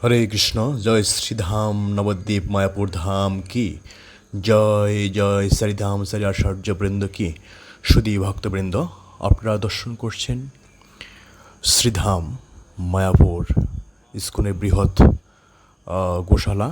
হরে কৃষ্ণ, জয় শ্রীধাম নবদ্বীপ মায়াপুর ধাম কি? জয় জয় শ্রীধাম শ্রী আচার্যবৃন্দ কি? সুদী ভক্তবৃন্দ, আপনারা দর্শন করছেন শ্রীধাম মায়াপুর ইস্কনের বৃহৎ গোশালা।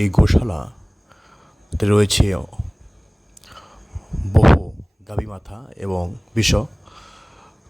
এই গোশালাতে রয়েছে বহু গাভী মাথা এবং বিষ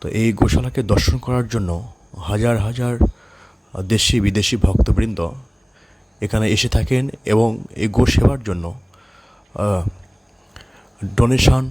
তো এই গোশালাকে দর্শন করার জন্য হাজার হাজার দেশি, বিদেশি ভক্তবৃন্দ এখানে এসে থাকেন এবং এই গো সেবার জন্য ডোনেশন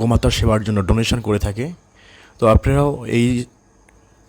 গোমাতার সেবার জন্য ডোনেশন করে থাকে। তো আপনারাও এই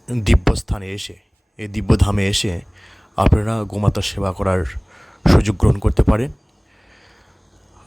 দিব্য স্থানে এসে, এই দিব্য ধামে এসে আপনারা গোমাতার সেবা করার সুযোগ গ্রহণ করতে পারেন।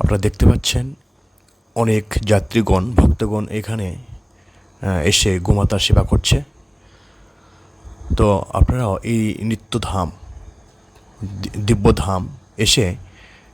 আপনারা দেখতে পাচ্ছেন অনেক যাত্রীগণ, ভক্তগণ এখানে এসে গোমাতার সেবা করছে। তো আপনারাও এই নিত্যধাম, দিব্যধাম এসে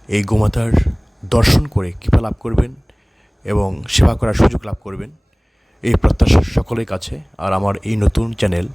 এই গোমাতার দর্শন করে কৃপা লাভ করবেন এবং সেবা করার সুযোগ লাভ করবেন। এই প্রত্যাশা সকলের কাছে। আর আমার এই নতুন চ্যানেল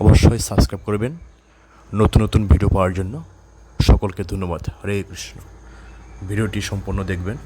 অবশ্যই সাবস্ক্রাইব করবেন। নতুন নতুন ভিডিও পাওয়ার জন্য সকলকে ধন্যবাদ। হরে কৃষ্ণ। ভিডিওটি সম্পূর্ণ দেখবেন।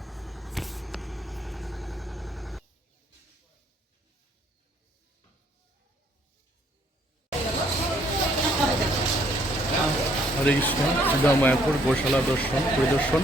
হরে কৃষ্ণ সিদ্ধা মায়াপুর, গোশালা দর্শন, পরিদর্শন।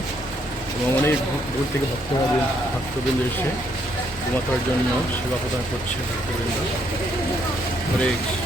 এবং অনেক দূর থেকে ভক্তবৃন্দ ভক্তবৃন্দ এসে গোমাতার জন্য সেবা প্রদান করছে ভক্তবৃন্দ। হরে কৃষ্ণ।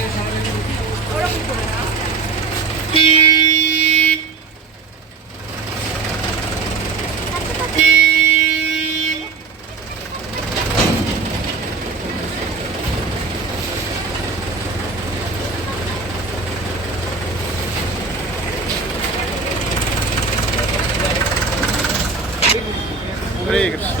হরে কৃষ্ণ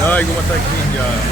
জয় গোমাতা কি জয়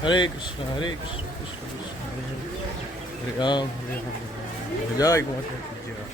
হরে কৃষ্ণ হরে কৃষ্ণ কৃষ্ণ কৃষ্ণ হরে হরে হরে রাম হরে রাম হরে রাম। জয় গোমাতা কি জয়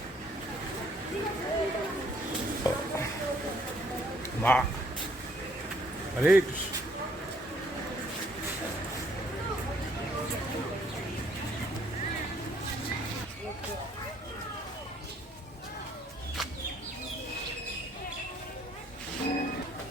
মা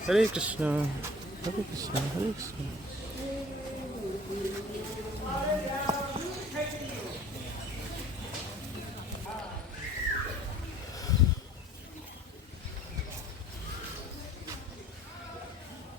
হরে কৃষ্ণ হরে কৃষ্ণ হরে কৃষ্ণ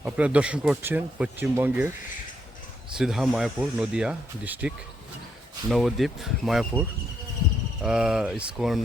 আপনারা দর্শন করছেন পশ্চিমবঙ্গের শ্রীধাম মায়াপুর নদিয়া ডিস্ট্রিক্ট, নবদ্বীপ, মায়াপুর ইস্কন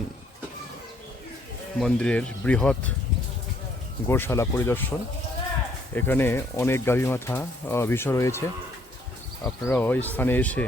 মন্দিরের বৃহৎ গোশালা পরিদর্শন। এখানে অনেক গাভী মাথা বিষয় রয়েছে। আপনারাও এই স্থানে এসে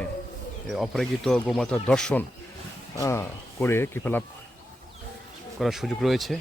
এ অপরাজিত গোমাতার দর্শন করে কৃপালাভ করার সুযোগ রয়েছে।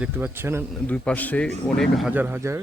দেখতে পাচ্ছেন, দুই পাশে অনেক হাজার হাজার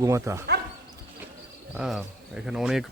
গোমাতা। এখানে অনেক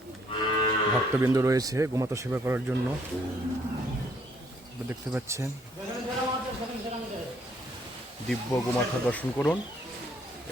ভক্তবৃন্দ রয়েছে গোমাতা সেবা করার জন্য। দেখতে পাচ্ছেন দিব্য গোমাতা দর্শন করুন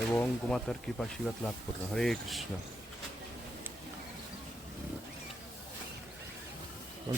এবং গোমাতার কৃপা আশীর্বাদ লাভ করুন। হরে কৃষ্ণ।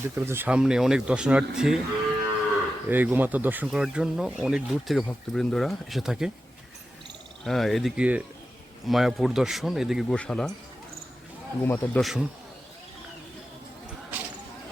দেখতে পাচ্ছেন সামনে অনেক দর্শনার্থী এই গোমাতা দর্শন করার জন্য। অনেক দূর থেকে ভক্তবৃন্দরা এসে থাকে। হ্যাঁ এদিকে মায়াপুর দর্শন, এদিকে গোশালা গোমাতার দর্শন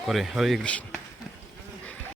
করে। হরে কৃষ্ণ।